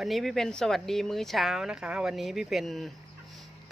วันนี้พี่เพนสวัสดีมื้อเช้านะคะ วันนี้พี่เพน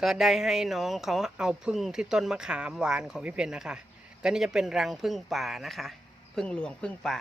ก็ได้ให้น้องเขาเอาพึ่งที่ต้นมะขามหวานของพี่เพนนะคะ ก็นี่จะเป็นรังพึ่งป่านะคะพึ่งหลวงพึ่งป่า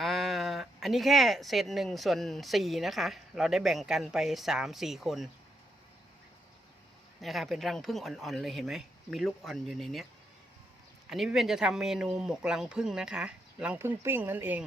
อ่าอันนี้แค่เศษหนึ่งส่วนสี่นะคะ เราได้แบ่งกันไปสามสี่คนนะคะเป็นรังพึ่งอ่อนๆเลยเห็นไหมมีลูกอ่อนอยู่ในเนี้ย อันนี้พี่เพนจะทำเมนูหมกรังพึ่งนะคะ รังพึ่งปิ้งนั่นเอง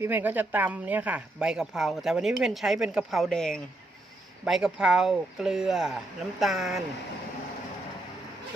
พี่เพนก็จะตำเนี่ยค่ะ ใบกะเพราแต่วันนี้พี่เพนใช้เป็นกะเพราแดง ใบกะเพราเกลือ น้ำตาล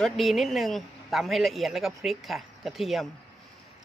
รสดีนิดนึงตำให้ละเอียดแล้วก็พริกค่ะ กระเทียม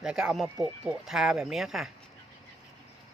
แล้วก็เอามาโปะโปะทาแบบเนี้ยค่ะ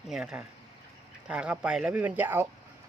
เนี่ยค่ะ ทาเข้าไปแล้วพี่เพนจะเอา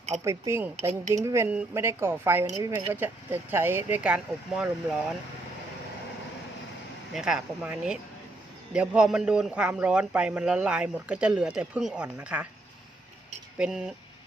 เอาไปปิ้ง แต่จริงๆพี่เพนไม่ได้ก่อไฟวันนี้พี่เพนก็จะจะใช้ด้วยการอบหม้อลมร้อนเนี่ยค่ะ ประมาณนี้ เดี๋ยวพอมันโดนความร้อนไปมันละลายหมดก็จะเหลือแต่พึ่งอ่อนนะคะ เป็น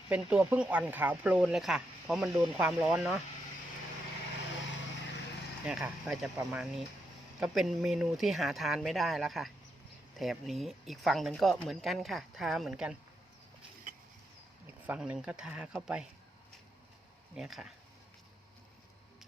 เป็นตัวพึ่งอ่อนขาวโพลนเลยค่ะ เพราะมันโดนความร้อนเนาะเนี่ยค่ะ ก็จะประมาณนี้ ก็เป็นเมนูที่หาทานไม่ได้แล้วค่ะ แถบนี้อีกฝั่งหนึ่งก็เหมือนกันค่ะ ทาเหมือนกัน อีกฝั่งหนึ่งก็ทาเข้าไป เนี่ยค่ะ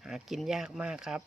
หากินยากมากครับ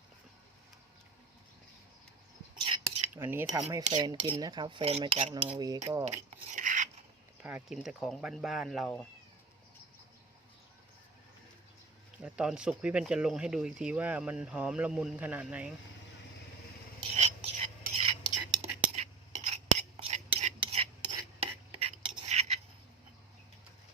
วันนี้ทำให้แฟนกินนะครับ แฟนมาจากนอร์เวย์ก็ พากินแต่ของบ้านๆเราแล้วตอนสุกพี่เป็นจะลงให้ดูอีกทีว่ามันหอมละมุนขนาดไหน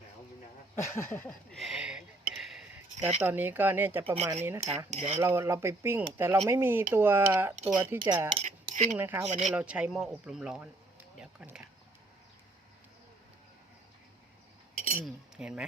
หนาวมึงนะ แล้วตอนนี้ก็เนี่ยจะประมาณนี้นะคะ เดี๋ยวเราเราไปปิ้ง แต่เราไม่มีตัวตัวที่จะปิ้งนะคะ วันนี้เราใช้หม้ออบลมร้อน เดี๋ยวก่อนค่ะ อืมเห็นไหม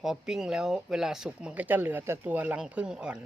พอปิ้งแล้วเวลาสุกมันก็จะเหลือแต่ตัวรังผึ้งอ่อน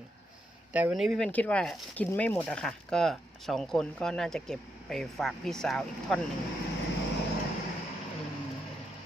แต่วันนี้พี่เป็นคิดว่ากินไม่หมดอะค่ะ ก็สองคนก็น่าจะเก็บไปฝากพี่สาวอีกท่อนหนึ่ง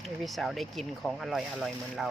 ให้พี่สาวได้กินของอร่อยอร่อยเหมือนเรา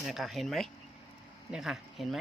เนี่ยค่ะเห็นไหมเนี่ยค่ะเห็นไหม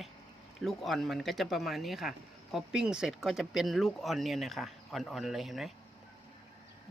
ลูกอ่อนมันก็จะประมาณนี้ค่ะ พอปิ้งเสร็จก็จะเป็นลูกอ่อนเนี่ยนะคะอ่อนๆเลยเห็นไหม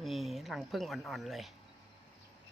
นี่รังพึ่งอ่อนๆเลย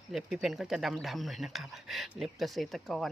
เล็บพี่เพนก็จะดำๆหน่อยนะครับ เล็บเกษตรกร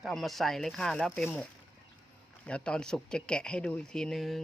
ก็เอามาใส่เลยค่ะ แล้วไปหมก เดี๋ยวตอนสุกจะแกะให้ดูอีกทีนึง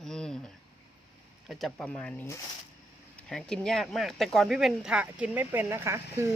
อืมก็จะประมาณนี้ หากินยากมาก แต่ก่อนพี่เป็นทะกินไม่เป็นนะคะ คือ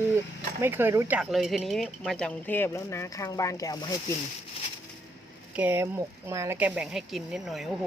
ไม่เคยรู้จักเลยทีนี้มาจากกรุงเทพแล้วนะ ข้างบ้านแกเอามาให้กิน แกหมกมาแล้วแกแบ่งให้กินนิดหน่อยโอ้โห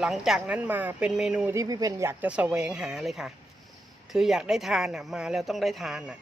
หลังจากนั้นมาเป็นเมนูที่พี่เพนอยากจะแสวงหาเลยค่ะ คืออยากได้ทานอะ มาแล้วต้องได้ทานอะ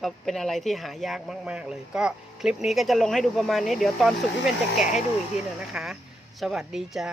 ก็เป็นอะไรที่หายากมาก ๆ เลย ก็คลิปนี้ก็จะลงให้ดูประมาณนี้ เดี๋ยวตอนสุกพี่เพนจะแกะให้ดูอีกทีหนึ่งนะคะ สวัสดีจ้า